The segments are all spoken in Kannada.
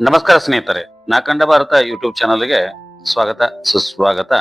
ನಮಸ್ಕಾರ ಸ್ನೇಹಿತರೆ, ನಾಕಂಡ ಭಾರತ ಯೂಟ್ಯೂಬ್ ಚಾನಲ್ಗೆ ಸ್ವಾಗತ, ಸುಸ್ವಾಗತ.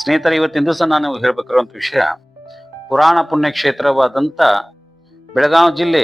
ಸ್ನೇಹಿತರೆ, ಇವತ್ತಿನ ದಿವಸ ನಾನು ಹೇಳ್ಬೇಕಿರುವಂತ ವಿಷಯ, ಪುರಾಣ ಪುಣ್ಯಕ್ಷೇತ್ರವಾದಂಥ ಬೆಳಗಾವಿ ಜಿಲ್ಲೆ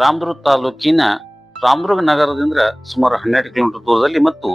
ರಾಮದುರ್ಗ ತಾಲೂಕಿನ ರಾಮದುರ್ಗ ನಗರದಿಂದ ಸುಮಾರು ಹನ್ನೆರಡು ಕಿಲೋಮೀಟರ್ ದೂರದಲ್ಲಿ ಮತ್ತು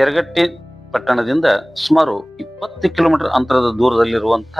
ಯರಗಟ್ಟಿ ಪಟ್ಟಣದಿಂದ ಸುಮಾರು ಇಪ್ಪತ್ತು ಕಿಲೋಮೀಟರ್ ಅಂತರದ ದೂರದಲ್ಲಿರುವಂಥ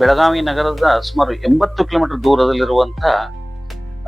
ಬೆಳಗಾವಿ ನಗರದ ಸುಮಾರು ಎಂಬತ್ತು ಕಿಲೋಮೀಟರ್ ದೂರದಲ್ಲಿರುವಂಥ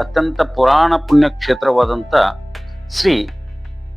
ಅತ್ಯಂತ ಪುರಾಣ ಪುಣ್ಯ ಕ್ಷೇತ್ರವಾದಂಥ ಶ್ರೀ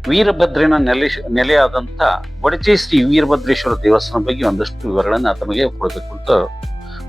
ವೀರಭದ್ರನ ನೆಲೆ ನೆಲೆಯಾದಂಥ ಒಡಚಿ ಶ್ರೀ ವೀರಭದ್ರೇಶ್ವರ ದೇವಸ್ಥಾನ ಬಗ್ಗೆ ಒಂದಷ್ಟು ವಿವರಗಳನ್ನ ತಮಗೆ ಕೊಡಬೇಕು ಅಂತ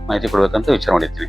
ಮಾಹಿತಿ ಕೊಡಬೇಕಂತ ವಿಚಾರ ಮಾಡಿದ್ದೀನಿ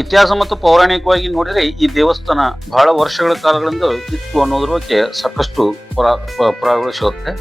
ಇತಿಹಾಸ ಮತ್ತು ಪೌರಾಣಿಕವಾಗಿ ನೋಡಿದರೆ ಈ ದೇವಸ್ಥಾನ ಬಹಳ ವರ್ಷಗಳ ಕಾಲಗಳಿಂದ ಇತ್ತು ಅನ್ನೋದ್ರ ಬಗ್ಗೆ ಸಾಕಷ್ಟು ಪುರಾ ಪುರಾವೆಗಳು ಸಿಗುತ್ತೆ.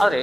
ಆದರೆ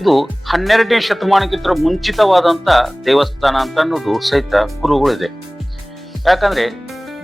ಇದು ಹನ್ನೆರಡನೇ ಶತಮಾನಕ್ಕಿಂತ ಮುಂಚಿತವಾದಂತ ದೇವಸ್ಥಾನ ಅಂತ ಅನ್ನೋದು ಸಹಿತ ಕುರುಗಳಿದೆ ಯಾಕಂದ್ರೆ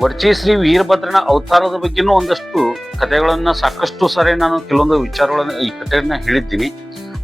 ವರ್ಚಿ ಶ್ರೀ ವೀರಭದ್ರನ ಅವತಾರದ ಬಗ್ಗೆನೂ ಒಂದಷ್ಟು ಕಥೆಗಳನ್ನ ಸಾಕಷ್ಟು ಸರಿ ನಾನು ಕೆಲವೊಂದು ವಿಚಾರಗಳನ್ನ ಈ ಕಥೆಗಳನ್ನ ಹೇಳಿದ್ದೀನಿ.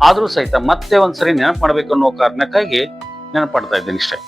ಆದ್ರೂ ಸಹಿತ ಮತ್ತೆ ಒಂದ್ಸರಿ ನೆನಪು ಮಾಡ್ಬೇಕು ಅನ್ನೋ ಕಾರಣಕ್ಕಾಗಿ ನೆನಪಾಡ್ತಾ ಇದ್ದೀನಿ ಇಷ್ಟೇ.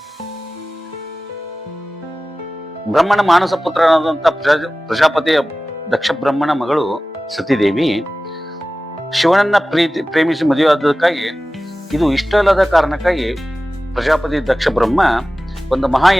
ಬ್ರಹ್ಮಣ ಮಾನಸ ಪುತ್ರನಾದಂತ ಪ್ರಜಾ, ಪ್ರಜಾಪತಿಯ ದಕ್ಷ ಬ್ರಹ್ಮಣ ಮಗಳು ಸತಿದೇವಿ ಶಿವನನ್ನ ಪ್ರೀತಿ, ಪ್ರೇಮಿಸಿ ಮದುವೆ ಆದಕ್ಕಾಗಿ ಇದು ಇಷ್ಟ ಇಲ್ಲದ ಕಾರಣಕ್ಕಾಗಿ ಪ್ರಜಾಪತಿ ದಕ್ಷ ಬ್ರಹ್ಮ ಒಂದು ಮಹಾ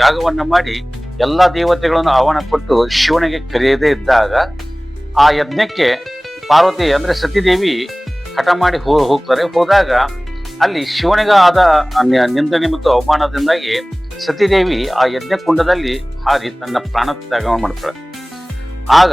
ಯಾಗವನ್ನ ಮಾಡಿ ಎಲ್ಲಾ ದೇವತೆಗಳನ್ನು ಆಹ್ವಾನ ಕೊಟ್ಟು ಶಿವನಿಗೆ ಕರೆಯದೇ ಇದ್ದಾಗ ಆ ಯಜ್ಞಕ್ಕೆ ಪಾರ್ವತಿ ಅಂದ್ರೆ ಸತೀದೇವಿ ಹಠ ಮಾಡಿ ಹೋ ಹೋಗ್ತಾರೆ. ಹೋದಾಗ ಅಲ್ಲಿ ಶಿವನಿಗೆ ಆದ ನಿಂದನೆ ಮತ್ತು ಅವಮಾನದಿಂದಾಗಿ ಸತೀದೇವಿ ಆ ಯಜ್ಞ ಕುಂಡದಲ್ಲಿ ಹಾರಿ ತನ್ನ ಪ್ರಾಣ ತ್ಯಾಗ ಮಾಡ್ತಾಳೆ. ಆಗ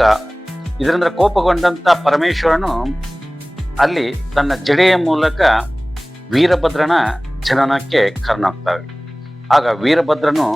ಇದರಿಂದ ಕೋಪಗೊಂಡಂತ ಪರಮೇಶ್ವರನು ಅಲ್ಲಿ ತನ್ನ ಜಡೆಯ ಮೂಲಕ ವೀರಭದ್ರನ ಜನನಕ್ಕೆ ಕಾರಣಾಗ್ತವೆ ಆಗ ವೀರಭದ್ರನು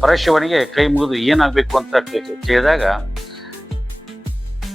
ಪರಶಿವನಿಗೆ ಕೈ ಮುಗಿದು ಏನಾಗಬೇಕು ಅಂತ ಕೇಳಿದಾಗ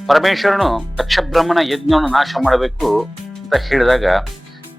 ಪರಮೇಶ್ವರನು ದಕ್ಷಬ್ರಹ್ಮನ ಯಜ್ಞವನ್ನು ನಾಶ ಮಾಡಬೇಕು ಅಂತ ಹೇಳಿದಾಗ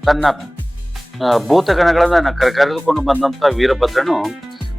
ತನ್ನ ಭೂತಗಣಗಳನ್ನು ಭೂತಗಣಗಳನ್ನ ಕರೆ- ಕರೆದುಕೊಂಡು ಬಂದಂತ ವೀರಭದ್ರನು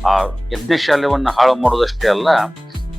ಆ ಯಜ್ಞಶಾಲೆಯನ್ನು ಹಾಳು ಮಾಡೋದಷ್ಟೇ ಅಲ್ಲ,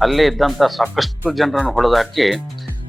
ಅಲ್ಲೇ ಇದ್ದಂತ ಸಾಕಷ್ಟು ಜನರನ್ನು ಹೊಡೆದಾಕಿ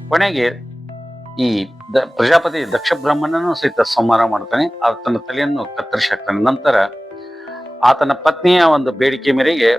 ಕೊನೆಗೆ ಈ ದ- ಪ್ರಜಾಪತಿ ದಕ್ಷ ಬ್ರಹ್ಮನನ್ನು ಸಹಿತ ಸಂಹಾರ ಮಾಡ್ತಾನೆ ತನ್ನ ತಲೆಯನ್ನು ಕತ್ತರಿಸಿ ಹಾಕ್ತಾನೆ. ನಂತರ ಆತನ ಪತ್ನಿಯ ಒಂದು ಬೇಡಿಕೆ ಮೇರೆಗೆ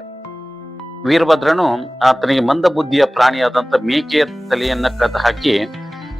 ವೀರಭದ್ರನು ಆತನಿಗೆ ಮಂದ ಬುದ್ಧಿಯ ಪ್ರಾಣಿಯಾದಂತ ಮೇಕೆಯ ತಲೆಯನ್ನ ಕದ್ದು ಹಾಕಿ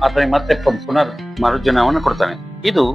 ಆತನಿಗೆ ಮತ್ತೆ ಪುನರ್ ಮರುಜನವನ್ನು ಕೊಡ್ತಾನೆ. ಇದು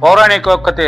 ಪೌರಾಣಿಕ ಕಥೆ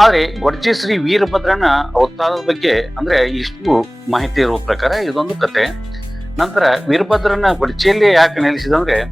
ಆದ್ರೆ ಗೊಡ್ಜಿ ಶ್ರೀ ವೀರಭದ್ರನ ಅವತಾರದ ಬಗ್ಗೆ ಅಂದ್ರೆ ಇಷ್ಟು ಮಾಹಿತಿ ಇರುವ ಪ್ರಕಾರ ಇದೊಂದು ಕತೆ ನಂತರ ವೀರಭದ್ರನ ಗೊಡ್ಚಿಯಲ್ಲಿ ಯಾಕೆ ನೆಲೆಸಿದಂದ್ರೆ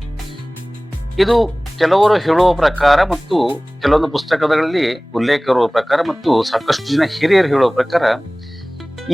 ಇದು ಕೆಲವರು ಹೇಳುವ ಪ್ರಕಾರ ಮತ್ತು ಕೆಲವೊಂದು ಪುಸ್ತಕಗಳಲ್ಲಿ ಉಲ್ಲೇಖ ಇರುವ ಪ್ರಕಾರ ಮತ್ತು ಸಾಕಷ್ಟು ಜನ ಹಿರಿಯರು ಹೇಳುವ ಪ್ರಕಾರ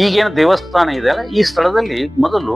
ಈಗೇನು ದೇವಸ್ಥಾನ ಇದೆ ಅಲ್ಲ, ಈ ಸ್ಥಳದಲ್ಲಿ ಮೊದಲು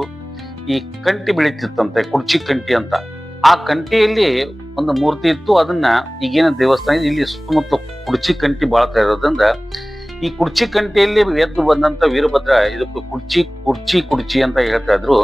ಈ ಕಂಟಿ ಬೆಳೀತಿತ್ತಂತೆ, ಕುರ್ಚಿ ಕಂಟಿ ಅಂತ. ಆ ಕಂಟಿಯಲ್ಲಿ ಒಂದು ಮೂರ್ತಿ ಇತ್ತು, ಅದನ್ನ ಈಗೇನು ದೇವಸ್ಥಾನ ಇದೆ, ಇಲ್ಲಿ ಸುತ್ತಮುತ್ತ ಕುರ್ಚಿ ಕಂಟಿ ಬಾಳ್ತಾ ಇರೋದ್ರಿಂದ ಈ ಕುರ್ಚಿ ಕಂಟಿಯಲ್ಲಿ ಎದ್ದು ಬಂದಂತ ವೀರಭದ್ರ ಇದಕ್ಕೆ ಕುರ್ಚಿ ಕುರ್ಚಿ ಕುರ್ಚಿ ಅಂತ ಹೇಳ್ತಾ ಇದ್ರು.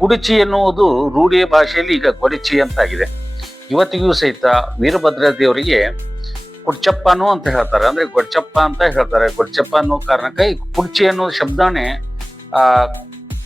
ಕುಡಿಚಿ ಎನ್ನುವುದು ರೂಢಿಯ ಭಾಷೆಯಲ್ಲಿ ಈಗ ಗೊಡಿಚಿ ಅಂತ ಆಗಿದೆ. ಇವತ್ತಿಗೂ ಸಹಿತ ವೀರಭದ್ರ ದೇವರಿಗೆ ಕುಡ್ಚಪ್ಪನು ಅಂತ ಹೇಳ್ತಾರೆ. ಅಂದ್ರೆ ಗೊಡ್ಚಪ್ಪ ಅಂತ ಹೇಳ್ತಾರೆ. ಗೊಡ್ಚಪ್ಪ ಅನ್ನೋ ಕಾರಣಕ್ಕೆ ಕುರ್ಚಿ ಅನ್ನೋ ಶಬ್ದನೇ, ಆ,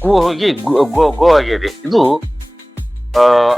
ಕೂ ಹೋಗಿ ಗೋ- ಗೋ ಆಗಿದೆ. ಇದು, ಆ,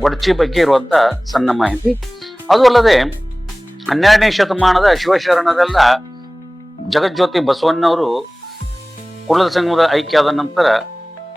ಗೊಡ್ಚಿ ಬಗ್ಗೆ ಇರುವಂತ ಸಣ್ಣ ಮಾಹಿತಿ. ಅದು ಅಲ್ಲದೆ, ಹನ್ನೆರಡನೇ ಶತಮಾನದ ಶಿವಶರಣರೆಲ್ಲ ಜಗಜ್ಯೋತಿ ಬಸವಣ್ಣವರು ಕುಲದ ಸಂಘದ ಐಕ್ಯ ಆದ ನಂತರ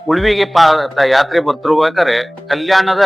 ಉಳ್ವಿಗೆ ಪಾ ಯಾತ್ರೆ ಬರ್ತಿರುವಾಗರೆ ಕಲ್ಯಾಣದ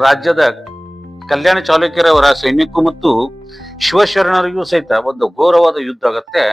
ರಾಜ್ಯದ ಕಲ್ಯಾಣ ಚಾಲುಕ್ಯರವರ ಸೈನ್ಯಕ್ಕೂ ಮತ್ತು ಶಿವಶರಣರಿಗೂ ಸಹಿತ ಒಂದು ಘೋರವಾದ ಯುದ್ಧ ಆಗತ್ತೆ.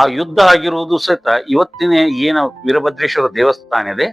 ಆ ಯುದ್ಧ ಆಗಿರುವುದು ಸಹಿತ ಇವತ್ತಿನ ಏನು ವೀರಭದ್ರೇಶ್ವರ ದೇವಸ್ಥಾನ ಇದೆ.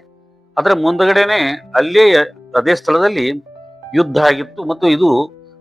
ಅದರ ಮುಂದಗಡೆನೆ ಅಲ್ಲೇ ಅದೇ ಸ್ಥಳದಲ್ಲಿ ಯುದ್ಧ ಆಗಿತ್ತು ಮತ್ತು ಇದು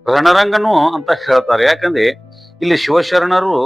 ರಣರಂಗನು ಅಂತ ಹೇಳ್ತಾರೆ. ಯಾಕಂದ್ರೆ ಇಲ್ಲಿ ಶಿವಶರಣರು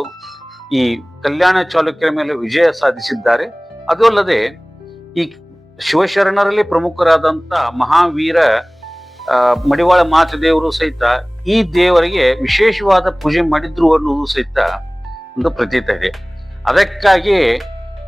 ಈ ಕಲ್ಯಾಣ ಚಾಲುಕ್ಯರ ಮೇಲೆ ವಿಜಯ ಸಾಧಿಸಿದ್ದಾರೆ. ಅದು ಅಲ್ಲದೆ ಈ ಶಿವಶರಣರಲ್ಲಿ ಪ್ರಮುಖರಾದಂತ ಮಹಾವೀರ ಮಡಿವಾಳ ಮಾತೃ ದೇವರು ಸಹಿತ ಈ ದೇವರಿಗೆ ವಿಶೇಷವಾದ ಪೂಜೆ ಮಾಡಿದ್ರು ಅನ್ನೋದು ಸಹಿತ ಒಂದು ಪ್ರತೀತ ಇದೆ. ಅದಕ್ಕಾಗಿ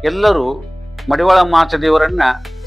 ಎಲ್ಲರೂ ಮಡಿವಾಳ ಮಾತೃ ದೇವರನ್ನ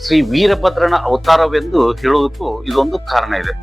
ಶ್ರೀ ವೀರಭದ್ರನ ಅವತಾರವೆಂದು ಹೇಳುವುದಕ್ಕೂ ಇದೊಂದು ಕಾರಣ ಇದೆ.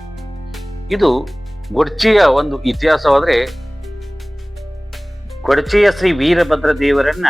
ಇದು ಗೊಡ್ಚಿಯ ಒಂದು ಇತಿಹಾಸವಾದ್ರೆ ಗೊಡ್ಚಿಯ ಶ್ರೀ ವೀರಭದ್ರ ದೇವರನ್ನ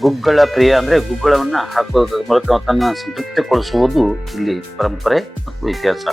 ಗುಗ್ಗಳ ಪ್ರಿಯ ಅಂದ್ರೆ ಗುಗ್ಗಳವನ್ನ ಹಾಕೋದ್ರ ಮೂಲಕ ತನ್ನ ಸಂತೃಪ್ತಿಗೊಳಿಸುವುದು ಇಲ್ಲಿ ಪರಂಪರೆ ಮತ್ತು ಇತಿಹಾಸ.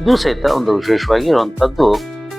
ಇದು ಸಹಿತ ಒಂದು ವಿಶೇಷವಾಗಿ ಇರುವಂತದ್ದು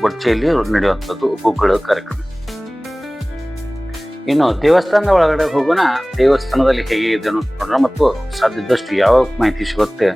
ಗೊಡ್ಚೆಯಲ್ಲಿ ನಡೆಯುವಂಥದ್ದು ಗುಗ್ಗಳ ಕಾರ್ಯಕ್ರಮ. ಇನ್ನು ದೇವಸ್ಥಾನದ ಒಳಗಡೆ ಹೋಗೋಣ. ದೇವಸ್ಥಾನದಲ್ಲಿ ಹೇಗೆ ಇದೆ ನೋಡೋಣ ಮತ್ತು ಸಾಧ್ಯದಷ್ಟು ಯಾವ ಮಾಹಿತಿ ಸಿಗುತ್ತೆ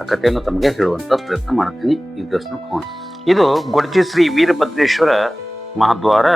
ಆ ಕಥೆಯನ್ನು ತಮಗೆ ಹೇಳುವಂತ ಪ್ರಯತ್ನ ಮಾಡ್ತೀನಿ. ಈ ದರ್ಶನ ಹೋಗೋಣ. ಇದು ಗೊಡಚಿ ಶ್ರೀ ವೀರಭದ್ರೇಶ್ವರ ಮಹಾದ್ವಾರ.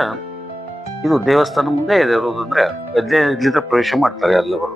ಇದು ದೇವಸ್ಥಾನ ಮುಂದೆ ಇರೋದಂದ್ರೆ ಅಂದ್ರೆ ಇಲ್ಲಿಂದ ಪ್ರವೇಶ ಮಾಡ್ತಾರೆ ಎಲ್ಲವರು.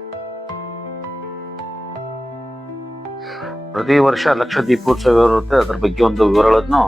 ಪ್ರತಿ ವರ್ಷ ಲಕ್ಷ ದೀಪೋತ್ಸವ ಇರುತ್ತೆ. ಅದ್ರ ಬಗ್ಗೆ ಒಂದು ವಿವರಗಳನ್ನು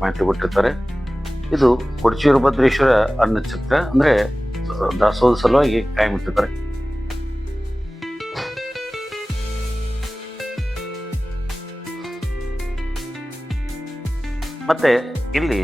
ಮಾಹಿತಿ ಕೊಟ್ಟಿರ್ತಾರೆ. ಇದು ಕೊಡಚಿ ಭದ್ರೇಶ್ವರ ಅನ್ನ ಚಿತ್ರ ಅಂದ್ರೆ ದಾಸೋಹ ಸಲುವಾಗಿ ಕಾಯಂ ಇಟ್ಟಿದ್ದಾರೆ. ಮತ್ತೆ ಇಲ್ಲಿ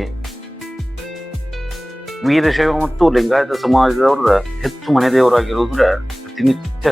ವೀರಶೈವ ಮತ್ತು ಲಿಂಗಾಯತ ಸಮಾಜದವರ ಹೆಚ್ಚು ಮನೆ ದೇವರಾಗಿರೋದ್ರ ಪ್ರತಿನಿತ್ಯ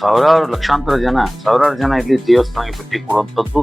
ಸಾವಿರಾರು ಲಕ್ಷಾಂತರ ಜನ, ಸಾವಿರಾರು ಜನ ಇಲ್ಲಿ ದೇವಸ್ಥಾನಕ್ಕೆ ಭೇಟಿ ಕೊಡುವಂಥದ್ದು.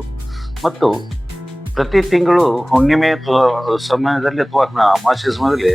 ಮತ್ತು ಪ್ರತಿ ತಿಂಗಳು ಹುಣ್ಣಿಮೆ ಸಮಯದಲ್ಲಿ ಅಥವಾ ಅಮಾವಾಸ್ಯ ಸಮಯದಲ್ಲಿ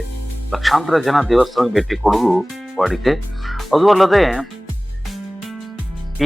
ಲಕ್ಷಾಂತರ ಜನ ದೇವಸ್ಥಾನಕ್ಕೆ ಭೇಟಿ ಕೊಡೋದು ವಾಡಿಕೆ. ಅದು ಅಲ್ಲದೆ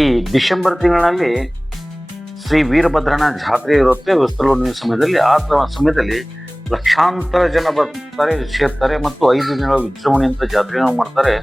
ಈ ಡಿಸೆಂಬರ್ ತಿಂಗಳಲ್ಲಿ ಶ್ರೀ ವೀರಭದ್ರನ ಜಾತ್ರೆ ಇರುತ್ತೆ. ವಸ್ತುಲ ಸಮಯದಲ್ಲಿ. ಆ ಸಮಯದಲ್ಲಿ ಲಕ್ಷಾಂತರ ಜನ ಬರ್ತಾರೆ, ಸೇರ್ತಾರೆ ಮತ್ತು ಐದು ದಿನಗಳ ವಿಜೃಂಭಣೆ ಅಂತ ಜಾತ್ರೆಯನ್ನು ಮಾಡ್ತಾರೆ.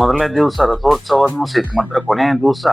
ಮೊದಲನೇ ದಿವಸ ರಥೋತ್ಸವವನ್ನು ಸಹಿತ ಮಾಡ್ತಾರೆ. ಕೊನೆಯ ದಿವಸ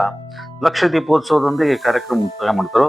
ಲಕ್ಷ ದೀಪೋತ್ಸವದೊಂದಿಗೆ ಕಾರ್ಯಕ್ರಮ ಮುಕ್ತಾಯ ಮಾಡ್ತಾರೆ.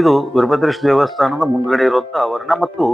ಇದು ವೀರಭದ್ರೇಶ್ವರ ದೇವಸ್ಥಾನದ ಮುಂದ್ಗಡೆ ಇರುವಂತ ಆವರಣ ಮತ್ತು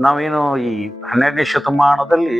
ನಾವೇನು ಈ ಹನ್ನೆರಡನೇ ಶತಮಾನದಲ್ಲಿ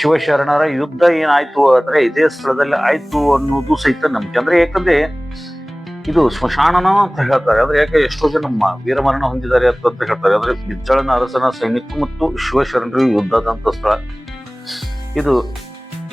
ಶಿವಶರಣರ ಯುದ್ಧ ಏನಾಯ್ತು ಅಂದ್ರೆ ಇದೇ ಸ್ಥಳದಲ್ಲಿ ಆಯ್ತು ಅನ್ನೋದು ಸಹಿತ ನಂಬಿಕೆ. ಅಂದ್ರೆ ಯಾಕಂದ್ರೆ ಇದು ಸ್ಮಶಾನನ ಅಂತ ಹೇಳ್ತಾರೆ. ಅಂದ್ರೆ ಯಾಕೆ ಎಷ್ಟೋ ಜನ ವೀರಮರಣ ಹೊಂದಿದ್ದಾರೆ ಅಂತ ಹೇಳ್ತಾರೆ. ಅಂದ್ರೆ ಬಿಜ್ಜಳನ ಅರಸನ ಸೈನಿಕ ಮತ್ತು ಶಿವಶರಣರು ಯುದ್ಧದಂತ ಸ್ಥಳ. ಇದು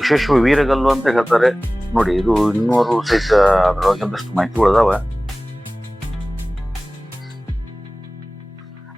ವಿಶೇಷ ವೀರಗಲ್ಲು ಅಂತ ಹೇಳ್ತಾರೆ. ನೋಡಿ, ಇದು ಇನ್ನೂರು ಸಹಿತ ಅದರೊಳಗೆ ಒಂದಷ್ಟು ಮಾಹಿತಿಗಳು ಅದಾವ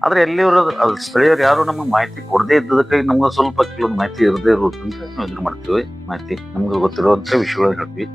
ಆದ್ರೆ ಎಲ್ಲಿಯವರು ಅದು ಸ್ಥಳೀಯರು ಯಾರು ನಮಗೆ ಮಾಹಿತಿ ಕೊಡದೇ ಇದ್ದದಕ್ಕೆ ನಮ್ಗೆ ಸ್ವಲ್ಪ ಕೆಲವೊಂದು ಮಾಹಿತಿ ಇರದೇ ಇರೋದ್ರಿಂದ ನಾವು ಇದನ್ನ ಮಾಡ್ತೀವಿ. ಮಾಹಿತಿ ನಮ್ಗೆ ಗೊತ್ತಿರುವಂತ ವಿಷಯಗಳನ್ನ ಹೇಳ್ತೀವಿ.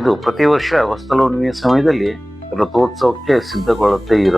ಇದು ಪ್ರತಿ ವರ್ಷ ವಸ್ತಲೋನ್ವಿಯ ಸಮಯದಲ್ಲಿ ರಥೋತ್ಸವಕ್ಕೆ ಸಿದ್ಧಗೊಳ್ಳುತ್ತೆ ಈ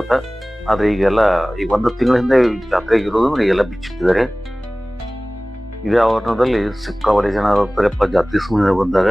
ಆದ್ರೆ ಈಗೆಲ್ಲ ಈಗ ಒಂದು ತಿಂಗಳ ಹಿಂದೆ ಜಾತ್ರೆಗೆ ಇರೋದು ಈಗೆಲ್ಲ ಬಿಚ್ಚಿಟ್ಟಿದ್ದಾರೆ. ಇದೇ ಆವರಣದಲ್ಲಿ ಸಿಕ್ಕಾಪಟ್ಟೆ ಜನ ಇರ್ತಾರಪ್ಪ ಜಾತ್ರೆ ಸಮಯ ಬಂದಾಗ,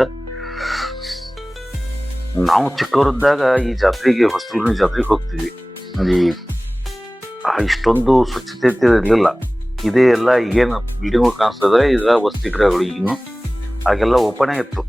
ನಾವು ಚಿಕ್ಕವರಿದ್ದಾಗ ಈ ಜಾತ್ರೆಗೆ ಹೊಸಲೂರಿನ ಜಾತ್ರೆಗೆ ಹೋಗ್ತೀವಿ. ಈ ಇಷ್ಟೊಂದು ಸ್ವಚ್ಛತೆ ಇರಲಿಲ್ಲ. ಇದೇ ಎಲ್ಲ ಈಗೇನು ಬಿಲ್ಡಿಂಗ್ಗಳು ಕಾಣಿಸ್ತಾ ಇದಾರೆ ವಸ್ತಿ ಗೃಹಗಳು ಈಗಿನ ಆಗೆಲ್ಲ ಓಪನ್ ಇತ್ತು.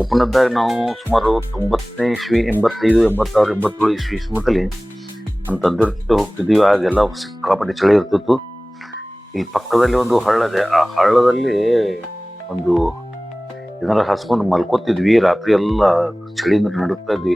ಓಪನ್ ಇದ್ದಾಗ ನಾವು ಸುಮಾರು ತೊಂಬತ್ತನೇ ಇಸ್ವಿ, ಎಂಬತ್ತೈದು, ಎಂಬತ್ತಾರು, ಎಂಬತ್ತೇಳು ಇಸ್ವಿ ಸಮಯದಲ್ಲಿ ನಮ್ಮ ತಂದೆಯವ್ರ ಹೋಗ್ತಿದ್ದೀವಿ ಆಗೆಲ್ಲ ಸಿಕ್ಕಾಪಟ್ಟೆ ಚಳಿ ಇರ್ತಿತ್ತು. ಇಲ್ಲಿ ಪಕ್ಕದಲ್ಲಿ ಒಂದು ಹಳ್ಳ ಇದೆ ಆ ಹಳ್ಳದಲ್ಲಿ ಒಂದು ಏನಾರ ಹಸ್ಕೊಂಡು ಮಲ್ಕೋತಿದ್ವಿ. ರಾತ್ರಿ ಎಲ್ಲ ನಡುತ್ತಾ ಇದ್ವಿ.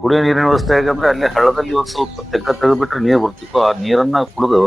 ಕುಡಿಯೋ ನೀರಿನ ವ್ಯವಸ್ಥೆ ಹೇಗಂದ್ರೆ ಅಲ್ಲಿ ಹಳ್ಳದಲ್ಲಿ ಒಂದು ಸ್ವಲ್ಪ ತೆಗ್ಗ ತೆಗೆದ್ಬಿಟ್ರೆ ನೀರು ಬರ್ತಿತ್ತು. ಆ ನೀರನ್ನ ಕುಡಿದು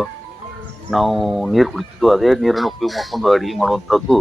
ನಾವು ನೀರು ಕುಡಿತಿದ್ವು. ಅದೇ ನೀರನ್ನು ಉಪಯೋಗ ಮಾಡ್ಕೊಂಡು ಅಡಿಗೆ ಮಾಡುವಂಥದ್ದು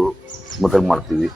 ಮೊದಲು ಮಾಡ್ತೀವಿ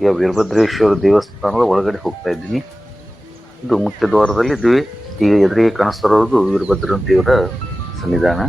ಈಗ ವೀರಭದ್ರೇಶ್ವರ ದೇವಸ್ಥಾನದ ಒಳಗಡೆ ಹೋಗ್ತಾ ಇದ್ದೀನಿ. ಇದು ಮುಖ್ಯ ದ್ವಾರದಲ್ಲಿ ಇದ್ವಿ ಈಗ ಎದುರಿಗೆ ಕಾಣಿಸ್ತಾ ಇರೋದು ವೀರಭದ್ರ ದೇವರ ಸನ್ನಿಧಾನ.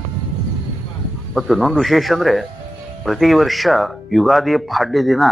ಮತ್ತು ಇನ್ನೊಂದು ವಿಶೇಷ ಅಂದ್ರೆ ಪ್ರತಿ ವರ್ಷ ಯುಗಾದಿಯ ಪಾಡ್ಯ ದಿನ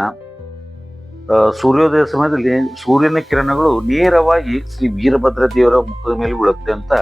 ಸೂರ್ಯೋದಯ ಸಮಯದಲ್ಲಿ ಸೂರ್ಯನ ಕಿರಣಗಳು ನೇರವಾಗಿ ಶ್ರೀ ವೀರಭದ್ರ ದೇವರ ಮುಖದ ಮೇಲೆ ಬೀಳುತ್ತೆ ಅಂತ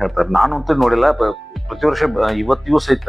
ಹೇಳ್ತಾರೆ. ನಾನು ಅಂತೂ ನೋಡಿಲ್ಲ ಪ್ರತಿ ವರ್ಷ ಇವತ್ತಿಗೂ ಸಹಿತ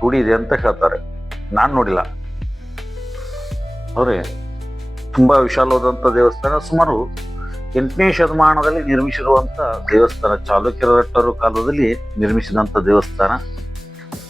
ರೂಢಿದೆ ಅಂತ ಹೇಳ್ತಾರೆ. ನಾನು ನೋಡಿಲ್ಲ. ಅವ್ರೆ ತುಂಬಾ ವಿಶಾಲವಾದಂಥ ದೇವಸ್ಥಾನ, ಸುಮಾರು ಎಂಟನೇ ಶತಮಾನದಲ್ಲಿ ನಿರ್ಮಿಸಿರುವಂತ ದೇವಸ್ಥಾನ ಚಾಲುಕ್ಯರಟ್ಟರು ಕಾಲದಲ್ಲಿ ನಿರ್ಮಿಸಿದಂತ ದೇವಸ್ಥಾನ.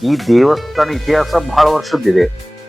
ಈ ದೇವಸ್ಥಾನ ಇತಿಹಾಸ ಬಹಳ ವರ್ಷದ್ದಿದೆ.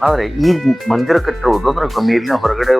ಆದರೆ ಈ ಮಂದಿರ ಕಟ್ಟಿರುವುದು ಅಂದ್ರೆ ಮೇಲಿನ ಹೊರಗಡೆ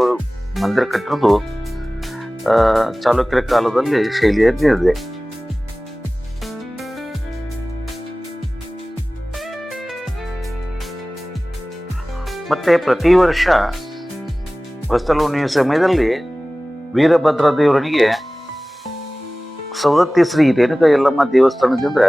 ಮಂದಿರ ಕಟ್ಟಿರೋದು ಚಾಲುಕ್ಯರ ಕಾಲದಲ್ಲಿ ಶೈಲಿಯಲ್ಲಿ ಇದೆ ಮತ್ತೆ ಪ್ರತಿ ವರ್ಷ ಹೊಸ್ತಲೋನಿಯ ಸಮಯದಲ್ಲಿ ವೀರಭದ್ರ ದೇವರನಿಗೆ ಸವದತ್ತಿ ಶ್ರೀ ರೇಣುಕಾ ಯಲ್ಲಮ್ಮ ದೇವಸ್ಥಾನದಿಂದ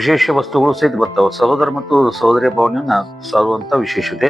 ವಿಶೇಷ ವಸ್ತುಗಳು ಸಹಿತ ಬರ್ತಾವೆ. ಸಹೋದರ ಮತ್ತು ಸಹೋದರಿಯ ಭಾವನೆಯನ್ನು ಸಾರುವಂಥ ವಿಶೇಷತೆ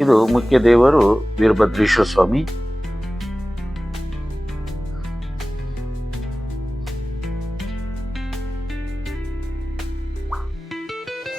ಇದು. ಮುಖ್ಯ ದೇವರು ವೀರಭದ್ರೇಶ್ವರ ಸ್ವಾಮಿ.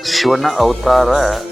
ಶಿವನ ಅವತಾರ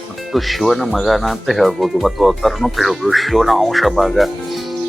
ಮತ್ತು ಶಿವನ ಮಗನ ಅಂತ ಹೇಳ್ಬೋದು. ಮತ್ತು ಅವತಾರನು ಹೇಳ್ಬೋದು. ಶಿವನ ಅಂಶ ಭಾಗ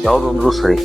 ಯಾವುದೊಂದ್ರೂ ಸರಿ.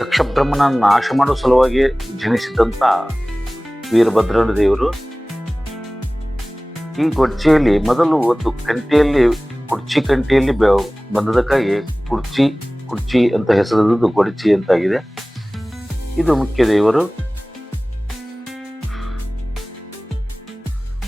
ದಕ್ಷ ಬ್ರಹ್ಮನ ನಾಶ ಮಾಡೋ ಸಲುವಾಗಿ ಜನಿಸಿದಂಥ ವೀರಭದ್ರನ ದೇವರು. ಈ ಕೊಡ್ಚಿಯಲ್ಲಿ ಮೊದಲು ಒಂದು ಕಂಟಿಯಲ್ಲಿ, ಕುರ್ಚಿ ಕಂಟಿಯಲ್ಲಿ ಬಂದದಕ್ಕಾಗಿ ಕುರ್ಚಿ ಕುರ್ಚಿ ಅಂತ ಹೆಸರದ್ದು ಕೊಡಚಿ ಅಂತಾಗಿದೆ. ಇದು ಮುಖ್ಯ ದೇವರು.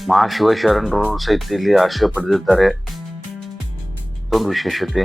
ಮಹಾಶಿವಶರಣರು ಸಹಿತ ಇಲ್ಲಿ ಆಶ್ರಯ ಪಡೆದಿದ್ದಾರೆ. ಅದೊಂದು ವಿಶೇಷತೆ.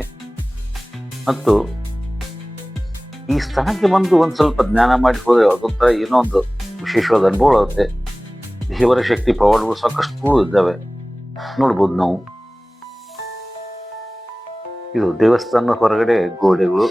ಮತ್ತು ಈ ಸ್ಥಳಕ್ಕೆ ಬಂದು ಒಂದು ಸ್ವಲ್ಪ ಜ್ಞಾನ ಮಾಡಿ ಹೋದ್ರೆ ಅದೊಂಥರ ಏನೋ ಒಂದು ವಿಶೇಷವಾದ ಅನುಭವ ಆಗುತ್ತೆ. ದೇವರ ಶಕ್ತಿ ಪವಾಡಗಳು ಸಾಕಷ್ಟು ಇದ್ದಾವೆ. ನೋಡ್ಬೋದು ನಾವು. ಇದು ದೇವಸ್ಥಾನದ ಹೊರಗಡೆ ಗೋಡೆಗಳು.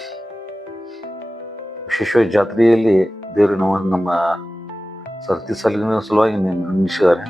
ವಿಶೇಷವಾಗಿ ಜಾತ್ರೆಯಲ್ಲಿ ದೇವರು ನಮ್ಮ ಸರ್ತಿ ಸಾಲಿನ ಸಲುವಾಗಿ ನಿಲ್ಲಿಸಿದ್ದಾರೆ.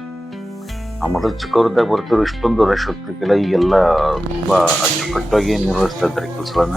ಆ ಮೊದಲು ಚಿಕ್ಕವರಿದ್ದಾಗ ಬರ್ತಿರೋ ಇಷ್ಟೊಂದು ರಶ್ ಹೋಗ್ತಿರ್ಕಿಲ್ಲ ಈಗೆಲ್ಲ ತುಂಬ ಅಚ್ಚುಕಟ್ಟಾಗಿ ನಿರ್ವಹಿಸ್ತಾ ಇದ್ದಾರೆ ಕೆಲಸಗಳನ್ನ.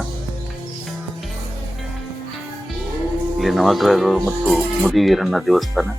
ಇಲ್ಲಿ ನವಗ್ರಹಗಳು ಮತ್ತು ಮುದಿವೀರಣ್ಣ ದೇವಸ್ಥಾನ.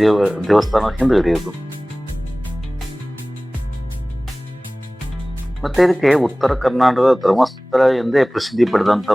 ದೇವ, ದೇವಸ್ಥಾನ ಹಿಂದೆ ಇದು ಮತ್ತೆ ಇದಕ್ಕೆ ಉತ್ತರ ಕರ್ನಾಟಕದ ಧರ್ಮಸ್ಥಳ ಎಂದೇ ಪ್ರಸಿದ್ಧಿ ಪಡೆದಂಥ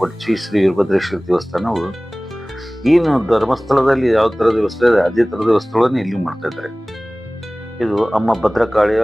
ಕೊಚ್ಚಿ ಶ್ರೀ ವೀರಭದ್ರೇಶ್ವರ ದೇವಸ್ಥಾನವು ಏನು ಧರ್ಮಸ್ಥಳದಲ್ಲಿ ಯಾವ ಥರ ದೇವಸ್ಥಾನ ಇದೆ, ಅದೇ ಥರ ದೇವಸ್ಥಾನವನ್ನು ಇಲ್ಲಿ ಮಾಡ್ತಾ ಇದ್ದಾರೆ. ಇದು ಅಮ್ಮ ಭದ್ರಕಾಳಿಯ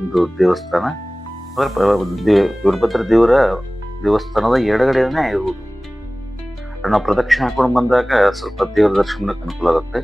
ಒಂದು ದೇವಸ್ಥಾನ. ವೀರಭದ್ರ ದೇವರ ದೇವಸ್ಥಾನದ ಎಡಗಡೆನೇ ಇರುವುದು. ನಾವು ಪ್ರದಕ್ಷಿಣೆ ಹಾಕೊಂಡು ಬಂದಾಗ ಸ್ವಲ್ಪ ದೇವರ ದರ್ಶನಕ್ಕೆ ಅನುಕೂಲ ಆಗುತ್ತೆ.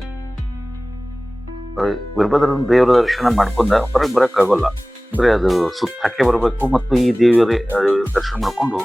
ವೀರಭದ್ರ ದೇವರ ದರ್ಶನ ಮಾಡ್ಕೊಂಡ ಹೊರಗೆ ಬರೋಕ್ಕಾಗೋಲ್ಲ. ಅಂದ್ರೆ ಅದು ಸುತ್ತ ಹಾಕಿ ಬರಬೇಕು ಮತ್ತು ಈ ದೇವರ ದರ್ಶನ ಮಾಡ್ಕೊಂಡು.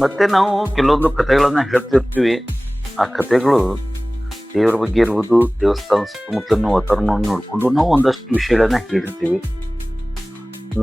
ಮತ್ತೆ ನಾವು ಕೆಲವೊಂದು ಕಥೆಗಳನ್ನ ಹೇಳ್ತಿರ್ತೀವಿ. ಆ ಕಥೆಗಳು ದೇವರ ಬಗ್ಗೆ ಇರುವುದು ದೇವಸ್ಥಾನ ಸುತ್ತಮುತ್ತಲಿನ ವಾತಾವರಣವನ್ನು ನೋಡಿಕೊಂಡು ನಾವು ಒಂದಷ್ಟು ವಿಷಯಗಳನ್ನ ಹೇಳಿರ್ತೀವಿ.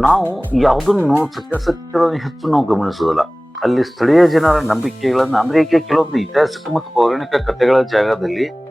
ನಾವು ಯಾವುದನ್ನು ಸತ್ಯಾಸತ್ಯಗಳನ್ನು ಹೆಚ್ಚು ನಾವು ಗಮನಿಸೋದಿಲ್ಲ. ಅಲ್ಲಿ ಸ್ಥಳೀಯ ಜನರ ನಂಬಿಕೆಗಳನ್ನ, ಅಂದ್ರೆ ಈಗ ಕೆಲವೊಂದು ಐತಿಹಾಸಿಕ ಮತ್ತು ಪೌರಾಣಿಕ ಕಥೆಗಳ ಜಾಗದಲ್ಲಿ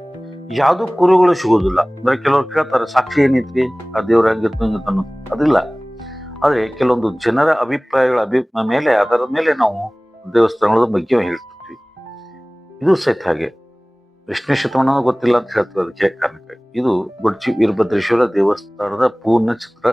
ಯಾವ್ದು ಕುರುಗಳು ಸಿಗೋದಿಲ್ಲ ಅಂದ್ರೆ ಕೆಲವ್ರು ಕೇಳ್ತಾರೆ, ಸಾಕ್ಷಿ ಏನೈತ್ರಿ? ಆ ದೇವ್ರ ಹಂಗಿತ್ತು ಹಿಂಗಿತ್ತು ಅದಿಲ್ಲ. ಆದ್ರೆ ಕೆಲವೊಂದು ಜನರ ಅಭಿಪ್ರಾಯಗಳ ಅಭಿ, ಮೇಲೆ ಅದರ ಮೇಲೆ ನಾವು ದೇವಸ್ಥಾನಗಳ ಬಗ್ಗೆ ಹೇಳ್ತಿರ್ತೀವಿ ಇದು ಸಹಿತ ಹಾಗೆ. ವಿಷ್ಣು ಶತಮಾನ ಗೊತ್ತಿಲ್ಲ ಅಂತ ಹೇಳ್ತೀವಿ ಅದಕ್ಕೆ ಕಾರಣಕ್ಕೆ. ಇದು ಗೊಡ್ಚಿ ವೀರಭದ್ರೇಶ್ವರ ದೇವಸ್ಥಾನದ ಪೂರ್ಣ ಚಿತ್ರ.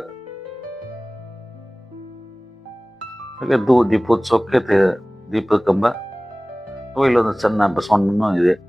ಹಾಗೆ ದೀಪೋತ್ಸವಕ್ಕೆ ದೀಪದ ಕಂಬ. ಇಲ್ಲೊಂದು ಸಣ್ಣ ಬಸವಣ್ಣನೂ ಇದೆ.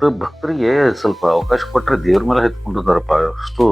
ಮತ್ತು ಭಕ್ತರಿಗೆ ಸ್ವಲ್ಪ ಅವಕಾಶ ಕೊಟ್ಟರೆ ದೇವ್ರ ಮೇಲೆ ಎತ್ಕೊಂಡಿದ್ದಾರಪ್ಪ ಅಷ್ಟು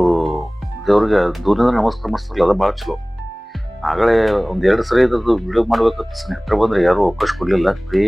ದೇವ್ರಿಗೆ ದೂರದಿಂದ ನಮಸ್ಕಾರ ಮಾಡಿಸ್ತಾರಲ್ಲ, ಅದು ಭಾಳ ಚಲೋ. ಆಗಲೇ ಒಂದ್ ಎರಡು ಸರಿ ಇದ್ರದ್ದು ವಿಡಿಯೋ ಮಾಡ್ಬೇಕಂತ ಸ್ನೇಹಿತರ ಬಂದರೆ ಯಾರು ಅವಕಾಶ ಕೊಡಲಿಲ್ಲ. ಬರೀ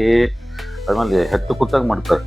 ಆಮೇಲೆ ಹೆತ್ತು ಕೂತಾಗ ಮಾಡ್ತಾರೆ.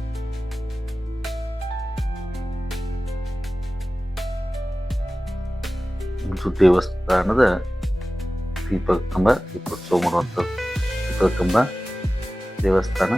ದೇವಸ್ಥಾನದ ದೀಪದ ಕಂಬ, ದೀಪೋತ್ಸವ ಮಾಡುವಂಥ ದೀಪ ಕಂಬ, ದೇವಸ್ಥಾನ.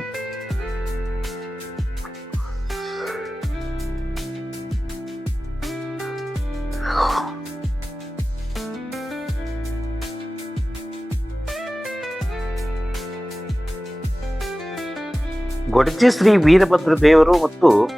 ಗೊಡಚಿ ಶ್ರೀ ವೀರಭದ್ರ ದೇವರು ಮತ್ತು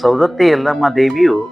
ಸೌದತ್ತಿ ಯಲ್ಲಮ್ಮ ದೇವಿಯು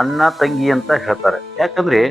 ಅಣ್ಣ ತಂಗಿ ಅಂತ ಹೇಳ್ತಾರೆ. ಯಾಕಂದ್ರೆ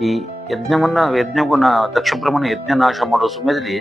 ಈ ಯಜ್ಞವನ್ನ ಯಜ್ಞಗುಣ ದಕ್ಷ ಬ್ರಹ್ಮಣ ಯಜ್ಞ ನಾಶ ಮಾಡೋ ಸಮಯದಲ್ಲಿ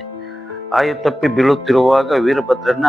ಆಯು ತಪ್ಪಿ ಬೀಳುತ್ತಿರುವಾಗ ವೀರಭದ್ರನ್ನ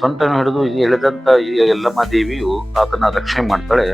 ಸೊಂಟನ ಹಿಡಿದು ಎಳೆದಂತ ಯಲ್ಲಮ್ಮ ದೇವಿಯು ಆತನ ರಕ್ಷಣೆ ಮಾಡ್ತಾಳೆ.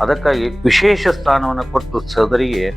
ಅದಕ್ಕಾಗಿ ವಿಶೇಷ ಸ್ಥಾನವನ್ನು ಕೊಟ್ಟು ಸೋದರಿಗೆ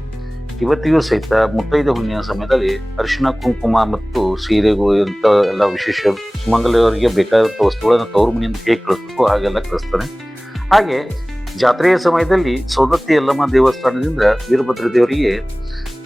ಇವತ್ತಿಗೂ ಸಹಿತ ಮುತ್ತೈದೆ ಹುಣ್ಣಿನ ಸಮಯದಲ್ಲಿ ಅರಿಶಿನ, ಕುಂಕುಮ ಮತ್ತು ಸೀರೆಗಳು ಇಂಥ ಎಲ್ಲ ವಿಶೇಷ ಸುಮಂಗಲಿಯವರಿಗೆ ಬೇಕಾದಂಥ ವಸ್ತುಗಳನ್ನು ತವರು ಮನೆಯಿಂದ ಹೇಗೆ ಕಳಿಸ್ಬೇಕು ಹಾಗೆಲ್ಲ ಕಳಿಸ್ತಾನೆ ಹಾಗೆ ಜಾತ್ರೆಯ ಸಮಯದಲ್ಲಿ ಸೌದತ್ತಿ ಯಲ್ಲಮ್ಮ ದೇವಸ್ಥಾನದಿಂದ ವೀರಭದ್ರ ದೇವರಿಗೆ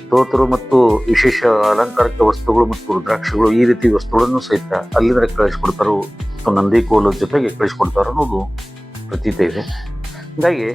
ಸ್ತೋತ್ರ ಮತ್ತು ವಿಶೇಷ ಅಲಂಕಾರಿಕ ವಸ್ತುಗಳು ಮತ್ತು ರುದ್ರಾಕ್ಷಗಳು ಈ ರೀತಿ ವಸ್ತುಗಳನ್ನು ಸಹಿತ ಅಲ್ಲಿಂದ ಕಳಿಸ್ಕೊಡ್ತಾರೋ ಮತ್ತು ನಂದಿ ಕೋಲದ ಜೊತೆಗೆ ಕಳಿಸ್ಕೊಡ್ತಾರೋ ಅನ್ನೋದು ಪ್ರತೀತಿ ಇದೆ. ಹೀಗಾಗಿ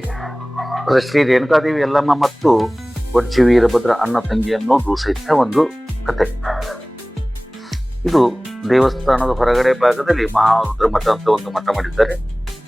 ಶ್ರೀ ರೇಣುಕಾದೇವಿ ಯಲ್ಲಮ್ಮ ಮತ್ತು ವಜ್ಜಿ ವೀರಭದ್ರ ಅಣ್ಣ ತಂಗಿ ಅನ್ನೋ ಒಂದು ಕತೆ. ಇದು ದೇವಸ್ಥಾನದ ಹೊರಗಡೆ ಭಾಗದಲ್ಲಿ ಮಹಾರುದ್ರ ಮಠ ಅಂತ ಒಂದು ಮಠ ಮಾಡಿದ್ದಾರೆ.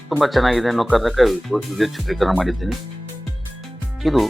ತುಂಬಾ ಚೆನ್ನಾಗಿದೆ ಅನ್ನೋ ಕಾರಣಕ್ಕೆ ವಿಡಿಯೋ ಚಿತ್ರೀಕರಣ ಮಾಡಿದ್ದೀನಿ. ಇದು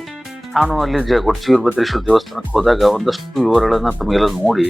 ನಾನು ಅಲ್ಲಿ ಜ ಗೊಡ್ಚಿ ವೀರಭದ್ರೇಶ್ವರ ದೇವಸ್ಥಾನಕ್ಕೆ ಹೋದಾಗ ಒಂದಷ್ಟು ವಿವರಗಳನ್ನ ತಮಗೆಲ್ಲ ನೋಡಿ,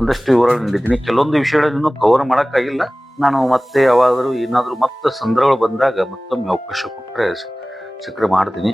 ಒಂದಷ್ಟು ವಿವರಗಳನ್ನು ನೀಡಿದ್ದೀನಿ. ಕೆಲವೊಂದು ವಿಷಯಗಳನ್ನು ಕವರ್ ಮಾಡೋಕ್ಕಾಗಿಲ್ಲ. ನಾನು ಮತ್ತೆ ಯಾವಾದರೂ ಏನಾದರೂ ಮತ್ತೆ ಸಂದರ್ಭಗಳು ಬಂದಾಗ ಮತ್ತೊಮ್ಮೆ ಅವಕಾಶ ಕೊಟ್ಟರೆ ಚಿತ್ರ ಮಾಡ್ತೀನಿ.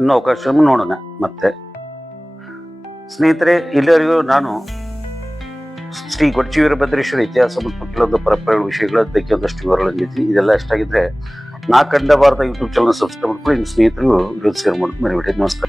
ಇನ್ನು ಅವಕಾಶ ನೋಡೋಣ. ಮತ್ತೆ ಸ್ನೇಹಿತರೆ, ಇಲ್ಲಿವರೆಗೂ ನಾನು ಶ್ರೀ ಗೊಡ್ಚಿ ವೀರಭದ್ರೇಶ್ವರ ಇತಿಹಾಸ ಮತ್ತು ಕೆಲವೊಂದು ಪರಂಪರೆಗಳ ವಿಷಯಗಳ ಬಗ್ಗೆ ಒಂದಷ್ಟು ವಿವರಗಳನ್ನು ಇದೆಲ್ಲ ಎಷ್ಟಾಗಿದ್ರೆ ನಾ ಕಂಡ ಭಾರತ ಯೂಟ್ಯೂಬ್ ಚಾನಲ್ ಸಬ್ಸ್ಕ್ರೈಬ್ ಮಾಡ್ಕೊಂಡು ನಿಮ್ಮ ಸ್ನೇಹಿತರು ಶೇರ್ ಮಾಡ್ಕೊಂಡು ಮರಿಬೇಡಿ ನಮಸ್ಕಾರ.